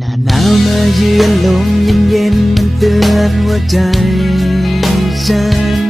หน้าหนาวมาเยือนลมเย็นเย็นมันเตือนหัวใจฉัน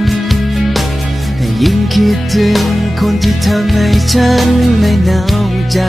แต่ยิ่งคิดถึงคนที่ทำให้ฉันไม่หนาวใจ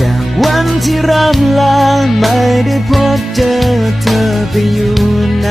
จากวันที่ร่ำลาไม่ได้พบเจอเธอไปอยู่ไหน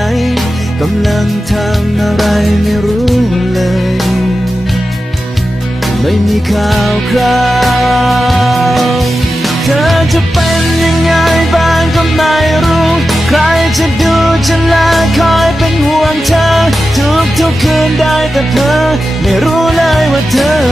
กำลังทำอะไรไม่รู้เลย ไม่มีข่าวคราว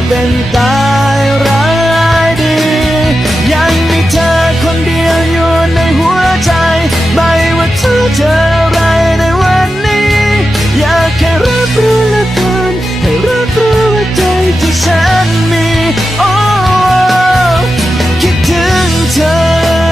benta